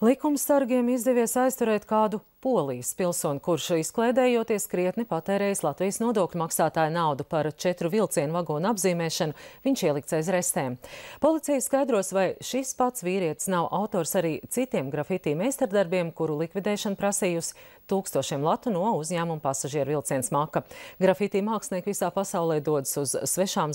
Likumsargiem izdevies aizturēt kādu Polijas pilsoni, kurš izklēdējoties krietni patērējis Latvijas nodokļu maksātāju naudu par četru vilcienu vagonu apzīmēšanu, viņš ielikts aiz restēm. Policija skaidros, vai šis pats vīrietis nav autors arī citiem grafitī meistardarbiem, kuru likvidēšana prasījusi tūkstošiem latu no uzņēmuma pasažieru vilciens maka. Grafitī mākslinieki visā pasaulē dodas uz svešām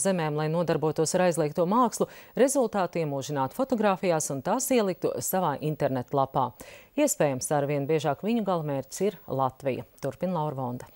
zemēm, lai nodarbotos ar aizliegto mākslu, rezultātu iemūžinātu fotografijās un tās ieliktu savā internetlapā. Iespējams, arvien biežāk viņu galamērķis ir Latvija. Turpina Laura Vonda.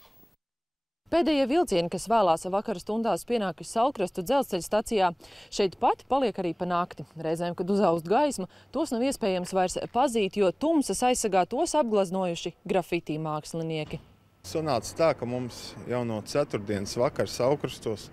Pēdējie vilcieni, kas vēlās vakara stundās pienāk uz Salkrastu dzelzceļa stacijā, šeit pat paliek arī pa nakti. Reizēm, kad uzaust gaisma, tos nav iespējams vairs pazīt, jo tumsas aizsagā tos apglaznojuši grafitī mākslinieki. Sanāca tā, ka mums jau no ceturtdienas vakara Salkrastos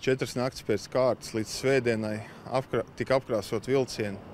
četras naktis pēc kārtas līdz svētdienai apkrā, tika apkrāsot vilcieni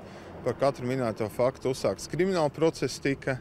par katru minēto faktu uzsākts krimināla process tika.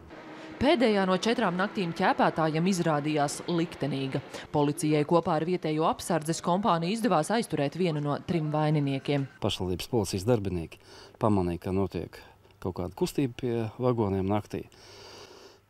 Pēdējā no četrām naktīm ķēpētājiem izrādījās liktenīga. Policijai kopā ar vietējo apsardzes kompāniju izdevās aizturēt vienu no trim vaininiekiem. Pašvaldības policijas darbinieki pamanīja, ka notiek kaut kāda kustība pie vagoniem naktī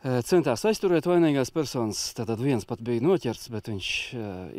centās aizturēt vainīgās personas. Tad viens pat bija noķerts, bet viņš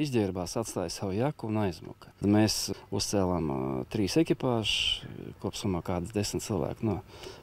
izģērbās, atstāja savu jaku un aizmuka. Mēs uzcēlām trīs ekipāžus, kopumā kādas desmit cilvēku no,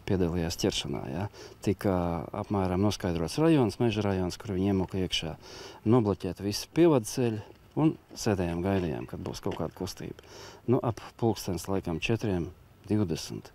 piedalījās ķeršanā. Ja. Tika apmēram noskaidrots rajons, meža rajons, kur viņi iemuka iekšā, nobloķēt visu pievadu ceļu. Un sēdējām, gaidījām, kad būs kaut kāda kustība. Nu, ap pulkstenes laikam 4.20.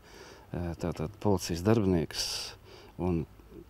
Tātad policijas darbinieks un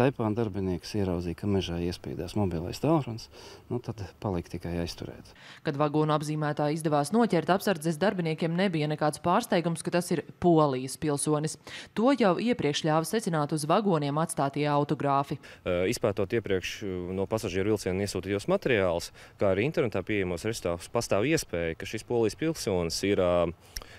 Taipāna darbinieks ieraudzīja, ka mežā iespīdās mobilais tālrunis, nu tad palika tikai aizturēt. Kad vagonu apzīmētā izdevās noķert, apsardzes darbiniekiem nebija nekāds pārsteigums, ka tas ir Polijas pilsonis. To jau iepriekš ļāva secināt uz vagoniem atstātie autogrāfi. Izpētot iepriekš no pasažieru vilciena iesūtītos materiālus, kā arī internetā pieejamos restāvus, pastāv iespēja, ka šis Polijas pilsonis ir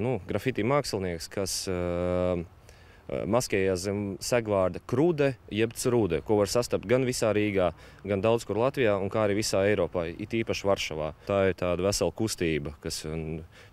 nu, grafitī mākslinieks, kas uh, maskējās zem segvārda krude, jeb crūde, ko var sastapt gan visā Rīgā, gan daudz kur Latvijā, un kā arī visā Eiropā, it īpaši Varšavā. Tā ir tāda vesela kustība, kas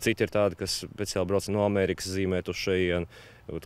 citi ir tādi, kas speciāli brauc no Amerikas zīmēt uz šejienu.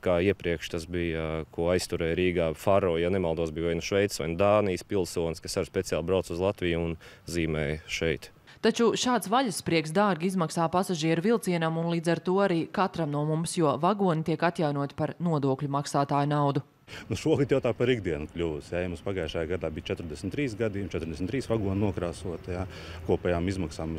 Kā iepriekš tas bija, ko aizturēja Rīgā Faro, ja nemaldos, bija vai nu Šveices vai Dānijas pilsonis, kas arī speciāli brauc uz Latviju un zīmēja šeit. Taču šāds vaļasprieks dārgi izmaksā pasažieru vilcienam un līdz ar to arī katram no mums, jo vagoni tiek atjaunoti par nodokļu maksātāju naudu. Nu, šogad jau tā par ikdienu kļūst. Ja, mums pagājušajā gadā bija 43 gadījumi, 43 vagoni nokrāsot. Ja, kopējām izmaksām,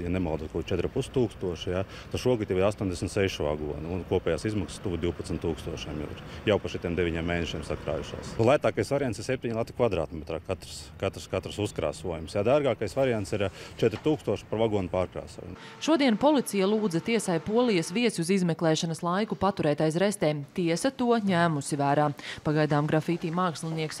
ja nemaldos, kaut 4,5 tūkstoši. Ja, tad šogad jau ir 86 vagoni un kopējās izmaksas tuvu 12 tūkstošiem jau. Jau par šiem 9 mēnešiem sakrājušās. Lētākais variants ir 7 lati kvadrātmetrā katrs, katrs, katrs uzkrāsojums. Ja, dārgākais variants ir 4000 par vagonu pārkrāsojumu. Šodien policija lūdza tiesai Polijas viesus izmeklēšanas laiku paturēt aiz restēm. Tiesa to ņēmusi vērā. Pagaidām grafītī mākslinieks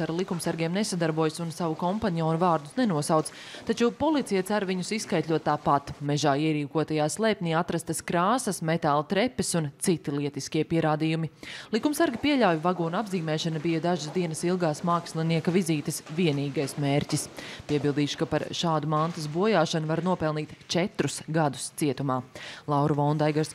ar likumsargiem nesadarbojas un savu kompanjonu vārdus nenosauc, taču policija cer viņus izskaitļot tāpat. Mežā ierīkotajā slēpnī atrastas krāsas, metāla trepes un citi lietiskie pierādījumi. Likumsargi pieļauj vagonu apzīmēšana bija dažas dienas ilgās mākslinieka vizītes vienīgais mērķis. Piebildīšu, ka par šādu mantas bojāšanu var nopelnīt četrus gadus cietumā. Laura Vonda, Aigars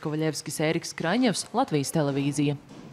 Kovaļevskis, Ēriks Kraņevs, Latvijas televīzija.